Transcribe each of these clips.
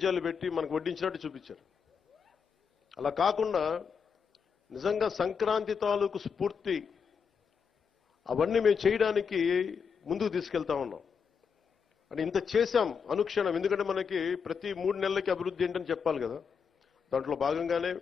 నైవేద్యాలు పెట్టి మనకు వడ్డించినట్టు చూపించారు. అలా కాకుండా నిజంగా సంక్రాంతి తాలూకు స్ఫూర్తి అవన్నీ మేము చేయడానికి ముందుకు తీసుకెళ్తా ఉన్నాం. అని ఇంత చేశాం అనుక్షణం. ఎందుకంటే మనకి ప్రతి మూడు నెలలకి అభివృద్ధి ఏంటని చెప్పాలి కదా. దాంట్లో భాగంగానే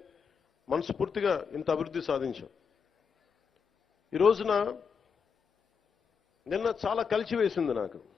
మనస్ఫూర్తిగా ఇంత అభివృద్ధి సాధించాం. ఈ రోజున నిన్న చాలా కలిసివేసింది నాకు.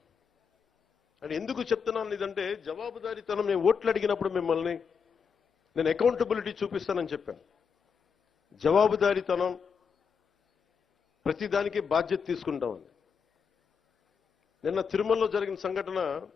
అని ఎందుకు చెప్తున్నాను ఇదంటే జవాబుదారీతనం మేము ఓట్లు అడిగినప్పుడు మిమ్మల్ని నేను అకౌంటబిలిటీ చూపిస్తానని చెప్పాను. జవాబుదారీతనం ప్రతిదానికి బాధ్యత తీసుకుంటామని నిన్న తిరుమలలో జరిగిన సంఘటన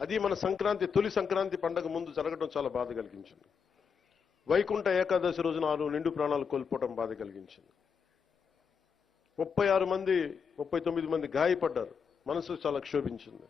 అది మన సంక్రాంతి తొలి సంక్రాంతి పండగ ముందు జరగడం చాలా బాధ కలిగించింది. వైకుంఠ ఏకాదశి రోజున ఆరు నిండు ప్రాణాలు కోల్పోవడం బాధ కలిగించింది. ముప్పై ఆరు మంది ముప్పై తొమ్మిది మంది గాయపడ్డారు. మనసు చాలా క్షోభించింది.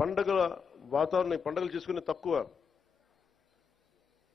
పండగల వాతావరణం ఈ పండగలు చేసుకునే తక్కువ.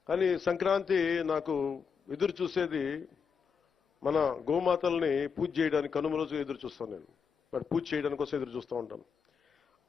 కానీ సంక్రాంతి నాకు ఎదురు చూసేది మన గోమాతల్ని పూజ చేయడానికి కనుమ రోజు ఎదురు చూస్తాను నేను. వాటి పూజ చేయడానికి కోసం ఎదురు చూస్తూ ఉంటాను.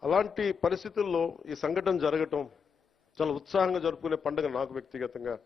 అలాంటి పరిస్థితుల్లో ఈ సంఘటన జరగటం చాలా ఉత్సాహంగా జరుపుకునే పండుగ నాకు వ్యక్తిగతంగా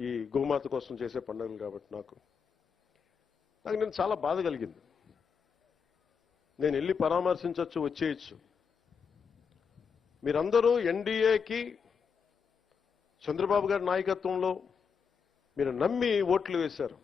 ఈ గోమాత కోసం చేసే పండుగలు కాబట్టి నాకు. నాకు నేను చాలా బాధ కలిగింది. నేను వెళ్ళి పరామర్శించవచ్చు వచ్చేయచ్చు. మీరందరూ ఎన్డీఏకి చంద్రబాబు గారి నాయకత్వంలో మీరు నమ్మి ఓట్లు వేశారు.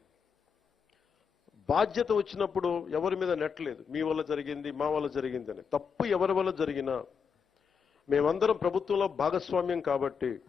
బాధ్యత వచ్చినప్పుడు ఎవరి మీద నెట్టలేదు. మీ వల్ల జరిగింది మా వల్ల జరిగింది అని. తప్పు ఎవరి వల్ల జరిగినా మేమందరం ప్రభుత్వంలో భాగస్వామ్యం కాబట్టి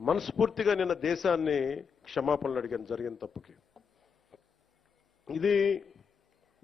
మనస్ఫూర్తిగా నిన్న దేశాన్ని క్షమాపణలు అడిగాను జరిగిన తప్పుకి. ఇది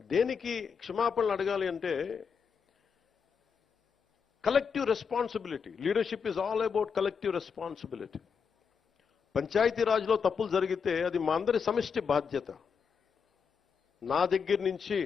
దేనికి క్షమాపణలు అడగాలి అంటే collective responsibility leadership is all about collective responsibility పంచాయతీరాజ్లో తప్పులు జరిగితే అది మా అందరి సమిష్టి బాధ్యత. నా దగ్గర నుంచి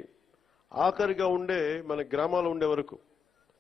ఆఖరిగా ఉండే మన గ్రామాలు ఉండే వరకు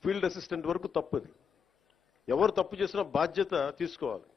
ఫీల్డ్ అసిస్టెంట్ వరకు తప్పుది. ఎవరు తప్పు చేసినా బాధ్యత తీసుకోవాలి.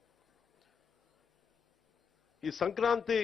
ఈ సంక్రాంతి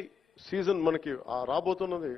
సీజన్ మనకి రాబోతున్నది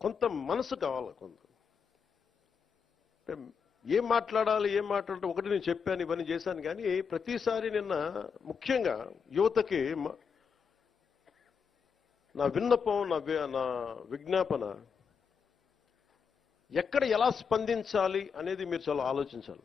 కొంత మనసు కావాలి కొంత. ఏం మాట్లాడాలి ఏం మాట్లాడాలి ఒకటి నేను చెప్పాను ఇవన్నీ చేశాను. కానీ ప్రతిసారి నిన్న ముఖ్యంగా యువతకి మ- నా విన్నపం నా నా విజ్ఞాపన ఎక్కడ ఎలా స్పందించాలి అనేది మీరు చాలా ఆలోచించాలి.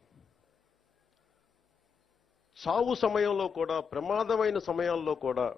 సావు సమయంలో కూడా ప్రమాదమైన సమయాల్లో కూడా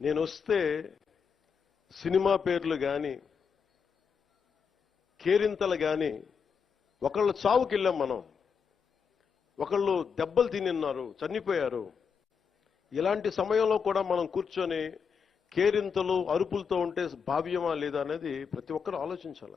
నేను వస్తే సినిమా పేర్లు కానీ కేరింతలు కానీ ఒకళ్ళు చావుకి వెళ్ళాం మనం. ఒకళ్ళు దెబ్బలు తినిన్నారు చనిపోయారు. ఇలాంటి సమయంలో కూడా మనం కూర్చొని కేరింతలు అరుపులతో ఉంటే భావ్యమా లేదా అనేది ప్రతి ఒక్కరు ఆలోచించాలి.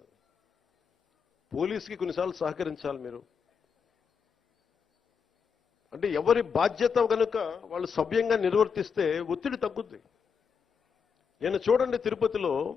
పోలీస్కి కొన్నిసార్లు సహకరించాలి మీరు. అంటే ఎవరి బాధ్యత కనుక వాళ్ళు సభ్యంగా నిర్వర్తిస్తే ఒత్తిడి తగ్గుద్ది. నేను చూడండి తిరుపతిలో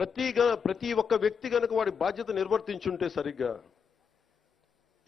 ప్రతి ప్రతి ఒక్క వ్యక్తి కనుక వాడి బాధ్యత నిర్వర్తించుంటే సరిగ్గా.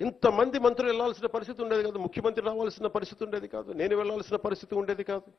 ఇంతమంది మంత్రులు వెళ్ళాల్సిన పరిస్థితి ఉండేది కాదు. ముఖ్యమంత్రి రావాల్సిన పరిస్థితి ఉండేది కాదు. నేను వెళ్ళాల్సిన పరిస్థితి ఉండేది కాదు.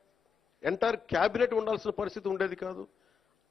ఎంటైర్ క్యాబినెట్ ఉండాల్సిన పరిస్థితి ఉండేది కాదు.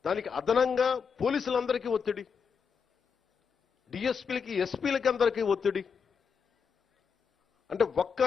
దానికి అదనంగా పోలీసులందరికీ ఒత్తిడి. డిఎస్పీలకి ఎస్పీలకి అందరికీ ఒత్తిడి. అంటే ఒక్క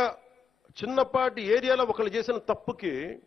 చిన్నపాటి ఏరియాలో ఒకళ్ళు చేసిన తప్పుకి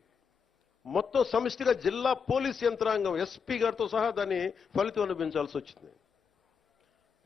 మొత్తం సమిష్టిగా జిల్లా పోలీస్ యంత్రాంగం ఎస్పీ గారితో సహా దాన్ని ఫలితం అనిపించాల్సి వచ్చింది.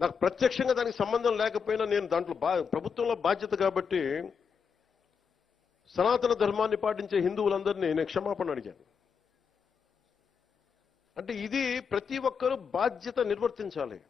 నాకు ప్రత్యక్షంగా దానికి సంబంధం లేకపోయినా నేను దాంట్లో బా ప్రభుత్వంలో బాధ్యత కాబట్టి సనాతన ధర్మాన్ని పాటించే హిందువులందరినీ నేను క్షమాపణ అడిగాను. అంటే ఇది ప్రతి ఒక్కరూ బాధ్యత నిర్వర్తించాలి.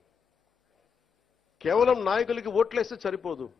కేవలం నాయకులకి ఓట్లేస్తే సరిపోదు.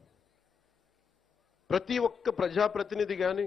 ప్రతి ఒక్క ప్రజాప్రతినిధి కానీ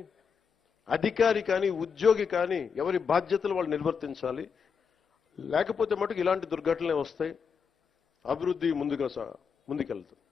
అధికారి కానీ ఉద్యోగి కానీ ఎవరి బాధ్యతలు వాళ్ళు నిర్వర్తించాలి. లేకపోతే మటుకు ఇలాంటి దుర్ఘటనలే వస్తాయి. అభివృద్ధి ముందుగా సా ముందుకెళ్తుంది.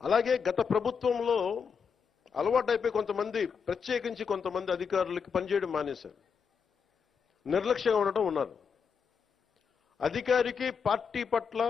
అలాగే గత ప్రభుత్వంలో అలవాటైపోయి కొంతమంది ప్రత్యేకించి కొంతమంది అధికారులకి పనిచేయడం మానేశారు. నిర్లక్ష్యంగా ఉండటం ఉన్నారు. అధికారికి పార్టీ పట్ల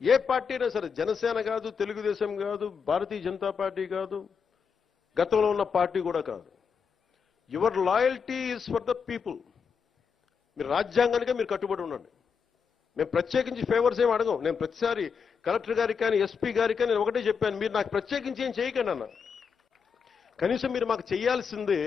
ఏ పార్టీ అయినా సరే జనసేన కాదు తెలుగుదేశం కాదు భారతీయ జనతా పార్టీ కాదు గతంలో ఉన్న పార్టీ కూడా కాదు. Your loyalty is for the people మీరు రాజ్యాంగానికే మీరు కట్టుబడి ఉండండి. మేము ప్రత్యేకించి ఫేవర్స్ ఏం అడగం. నేను ప్రతిసారి కలెక్టర్ గారికి కానీ ఎస్పీ గారికి కానీ నేను ఒకటే చెప్పాను. మీరు నాకు ప్రత్యేకించి ఏం చేయకండి అన్న. కనీసం మీరు మాకు చేయాల్సింది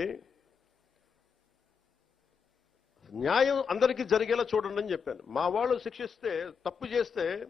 న్యాయం అందరికీ జరిగేలా చూడండి అని చెప్పాను. మా వాళ్ళు శిక్షిస్తే తప్పు చేస్తే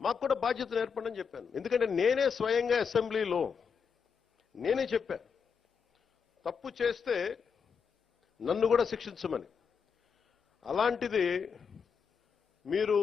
మాకు కూడా బాధ్యత ఏర్పడని చెప్పాను. ఎందుకంటే నేనే స్వయంగా అసెంబ్లీలో నేనే చెప్పాను తప్పు చేస్తే నన్ను కూడా శిక్షించమని. అలాంటిది మీరు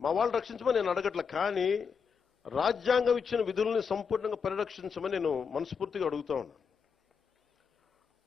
మా వాళ్ళు రక్షించమని నేను అడగట్ల కానీ రాజ్యాంగం ఇచ్చిన విధుల్ని సంపూర్ణంగా పరిరక్షించమని నేను మనస్ఫూర్తిగా అడుగుతా ఉన్నాను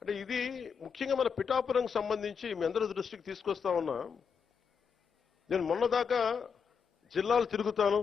అంటే ఇది ముఖ్యంగా మన పిఠాపురంకి సంబంధించి మీ అందరి దృష్టికి తీసుకొస్తా ఉన్నా. నేను మొన్నదాకా జిల్లాలు తిరుగుతాను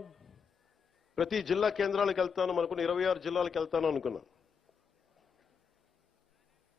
ప్రతి జిల్లా కేంద్రాలకు వెళ్తాను అనుకున్న ఇరవై ఆరు జిల్లాలకు వెళ్తాను అనుకున్నా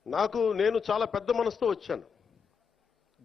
నాకు నేను చాలా పెద్ద మనసుతో వచ్చాను.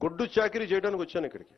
గొడ్డు చాకిరీ చేయడానికి వచ్చాను ఇక్కడికి.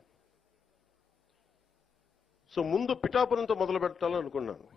సో ముందు పిఠాపురంతో మొదలు పెట్టాలని అనుకున్నాను.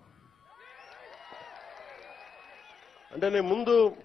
అంటే నేను ముందు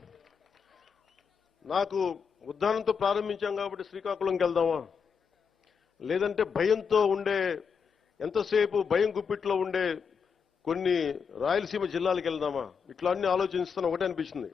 నాకు ఉద్దానంతో ప్రారంభించాం కాబట్టి శ్రీకాకుళంకి వెళ్దామా? లేదంటే భయంతో ఉండే ఎంతసేపు భయం గుప్పిట్లో ఉండే కొన్ని రాయలసీమ జిల్లాలకు వెళ్దామా? ఇట్లా అన్ని ఆలోచిస్తాను ఒకటే అనిపించింది.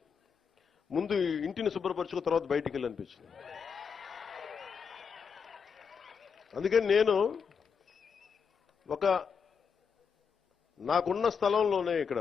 ముందు ఇంటిని శుభ్రపరచుకున్న తర్వాత బయటికి వెళ్ళి అనిపించింది. అందుకని నేను ఒక నాకున్న స్థలంలోనే ఇక్కడ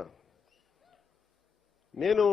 నేను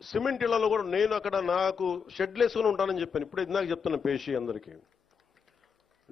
సిమెంట్ ఇళ్ళలో కూడా నేను అక్కడ నాకు షెడ్లు వేసుకొని ఉంటానని చెప్పాను. ఇప్పుడు ఇందాక చెప్తున్నా పేషి అందరికీ.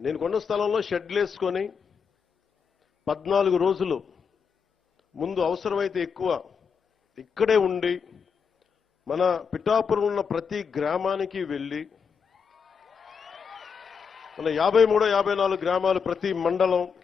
నేను కొన్న స్థలంలో షెడ్లు వేసుకొని పద్నాలుగు రోజులు ముందు అవసరమైతే ఎక్కువ ఇక్కడే ఉండి మన పిఠాపురం ఉన్న ప్రతి గ్రామానికి వెళ్ళి మన యాభై మూడో యాభై నాలుగు గ్రామాలు ప్రతి మండలం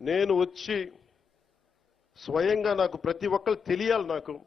నేను వచ్చి స్వయంగా నాకు ప్రతి ఒక్కరు తెలియాలి నాకు.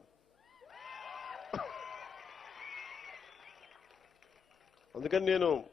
అందుకని నేను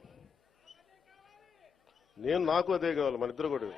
నేను నాకు అదే కావాలి మన ఇద్దరు కూడా.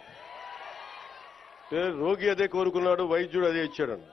రోగి అదే కోరుకున్నాడు వైద్యుడు అదే ఇచ్చాడని.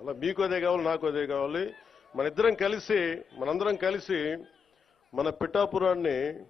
అలా మీకు అదే కావాలి నాకు అదే కావాలి. మన ఇద్దరం కలిసి మనందరం కలిసి మన పిఠాపురాన్ని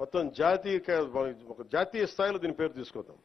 మొత్తం జాతీయ ఒక జాతీయ స్థాయిలో దీని పేరు తీసుకొద్దాం.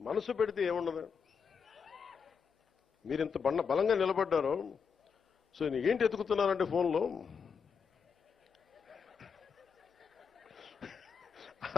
మనసు పెడితే ఏముండదు? మీరు ఇంత బండ బలంగా నిలబడ్డారు సో ఏంటి ఎతుకుతున్నానంటే ఫోన్లో?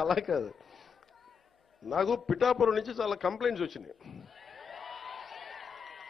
అలా కాదు. నాకు పిఠాపురం నుంచి చాలా కంప్లైంట్స్ వచ్చినాయి.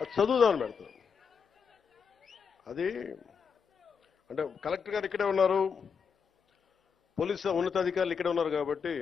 అది చదువుదామని పెడతాను అది అంటే కలెక్టర్ గారు ఇక్కడే ఉన్నారు. పోలీసు ఉన్నతాధికారులు ఇక్కడే ఉన్నారు కాబట్టి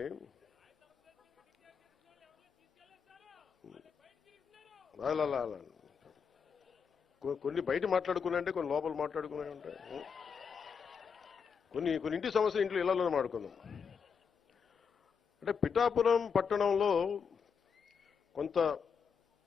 అలా అలా అలా. కొన్ని బయట మాట్లాడుకున్నాయంటే కొన్ని లోపల మాట్లాడుకున్నాయి ఉంటాయి కొన్ని కొన్ని ఇంటి సమస్య ఇంట్లో ఇళ్ళలో మాట్లాడుకుందాం. అంటే పిఠాపురం పట్టణంలో కొంత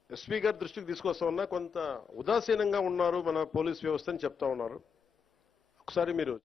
ఎస్పీ గారి దృష్టికి తీసుకొస్తామన్నా కొంత ఉదాసీనంగా ఉన్నారు మన పోలీస్ వ్యవస్థ అని చెప్తా ఉన్నారు. ఒకసారి మీరు